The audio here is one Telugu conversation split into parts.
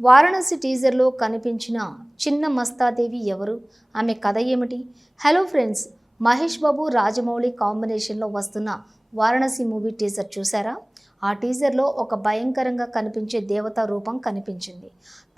వారణాసి టీజర్లో కనిపించిన చిన్న మస్తాదేవి ఎవరు? ఆమె కథ ఏమిటి? హలో ఫ్రెండ్స్ మహేష్ బాబు రాజమౌళి కాంబినేషన్లో వస్తున్న వారణాసి మూవీ టీజర్ చూసారా ఆ టీజర్లో ఒక భయంకరంగా కనిపించే దేవతా రూపం కనిపించింది.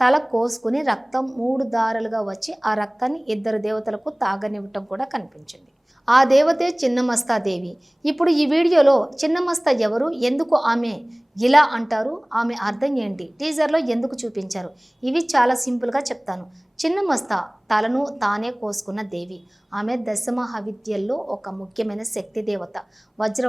తల కోసుకుని రక్తం మూడు దారాలుగా వచ్చి ఆ రక్తాన్ని ఇద్దరు దేవతలకు తాగనివ్వటం కూడా కనిపించింది. ఆ దేవతే చిన్నమస్తాదేవి ఇప్పుడు ఈ వీడియోలో చిన్నమస్త ఎవరు? ఎందుకు ఆమె ఇలా అంటారు ఆమె అర్థం ఏంటి? టీజర్లో ఎందుకు చూపించారు? ఇవి చాలా సింపుల్గా చెప్తాను. చిన్న మస్తా తలను తానే కోసుకున్న దేవి. ఆమె దశమహావిద్యల్లో ఒక ముఖ్యమైన శక్తి దేవత. వజ్ర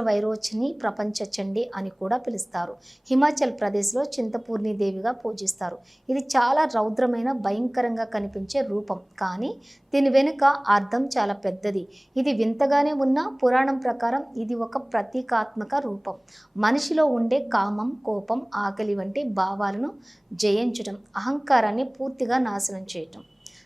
వైరోచిని ప్రపంచ చండి అని కూడా పిలుస్తారు. హిమాచల్ ప్రదేశ్లో చింతపూర్ణి దేవిగా పూజిస్తారు. ఇది చాలా రౌద్రమైన భయంకరంగా కనిపించే రూపం. కానీ దీని వెనుక అర్థం చాలా పెద్దది. ఇది వింతగానే ఉన్న పురాణం ప్రకారం ఇది ఒక ప్రతీకాత్మక రూపం. మనిషిలో ఉండే కామ కోపం ఆకలి వంటి భావాలను జయించడం అహంకారాన్ని పూర్తిగా నాశనం చేయటం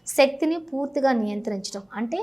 శక్తిని పూర్తిగా నియంత్రించడం అంటే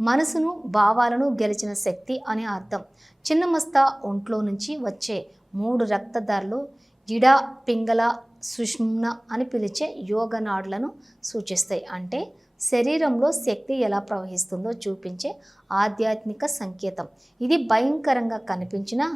మనసును భావాలను గెలిచిన శక్తి అని అర్థం. చిన్నమస్త ఒంట్లో నుంచి వచ్చే మూడు రక్తదారులు ఇడ పింగళ సుష్మ్న అని పిలిచే యోగ నాడులను సూచిస్తాయి. అంటే శరీరంలో శక్తి ఎలా ప్రవహిస్తుందో చూపించే ఆధ్యాత్మిక సంకేతం. ఇది భయంకరంగా కనిపించినా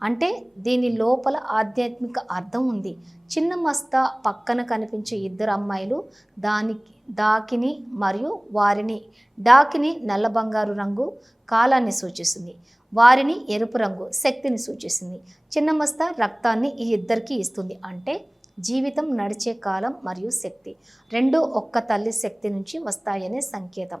అంటే దీని లోపల ఆధ్యాత్మిక అర్థం ఉంది. చిన్న మస్త పక్కన కనిపించే ఇద్దరు అమ్మాయిలు దానికి దాకిని మరియు వారిని డాకిని నల్ల బంగారు రంగు కాలాన్ని సూచిస్తుంది. వారిని ఎరుపు రంగు శక్తిని సూచిస్తుంది. చిన్న మస్త రక్తాన్ని ఈ ఇద్దరికి ఇస్తుంది. అంటే జీవితం నడిచే కాలం మరియు శక్తి. రెండు ఒక్క తల్లి శక్తి నుంచి వస్తాయనే సంకేతం.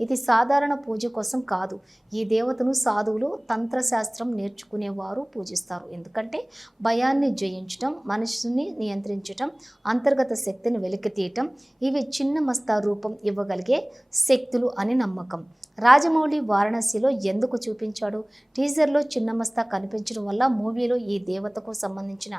ఇది సాధారణ పూజ కోసం కాదు. ఈ దేవతను సాధువులు తంత్రశాస్త్రం నేర్చుకునేవారు పూజిస్తారు. ఎందుకంటే భయాన్ని జయించటం మనిషిని నియంత్రించటం అంతర్గత శక్తిని వెలికితీయటం ఇవి చిన్న మస్తా రూపం ఇవ్వగలిగే శక్తులు అని నమ్మకం. రాజమౌళి వారణాసిలో ఎందుకు చూపించాడు? టీజర్లో చిన్నమస్తా కనిపించడం వల్ల మూవీలో ఈ దేవతకు సంబంధించిన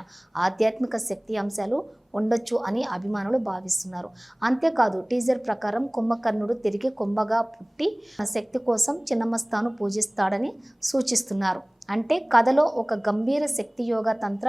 ఆధ్యాత్మిక శక్తి అంశాలు ఉండొచ్చు అని అభిమానులు భావిస్తున్నారు. అంతేకాదు టీజర్ ప్రకారం కుంభకర్ణుడు తిరిగి కుంభగా పుట్టి ఆ శక్తి కోసం చిన్నమస్తాను పూజిస్తాడని సూచిస్తున్నారు. అంటే కథలో ఒక గంభీర శక్తి యోగ తంత్ర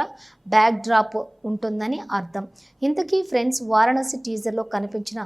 బ్యాక్ డ్రాప్ ఉంటుందని అర్థం. ఇంతకీ ఫ్రెండ్స్ వారణాసి టీజర్లో కనిపించిన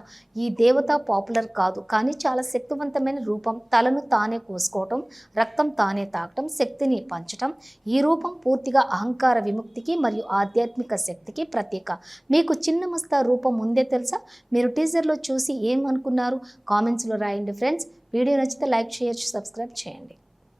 ఈ దేవత పాపులర్ కాదు. కానీ చాలా శక్తివంతమైన రూపం తలను తానే కోసుకోవటం రక్తం తానే తాకటం శక్తిని పంచటం ఈ రూపం పూర్తిగా అహంకార విముక్తికి మరియు ఆధ్యాత్మిక శక్తికి ప్రతీక. మీకు చిన్న మస్తా రూపం ముందే తెలుసా? మీరు టీజర్లో చూసి ఏమనుకున్నారు? కామెంట్స్లో రాయండి ఫ్రెండ్స్ వీడియో నచ్చితే లైక్ షేర్ సబ్స్క్రైబ్ చేయండి.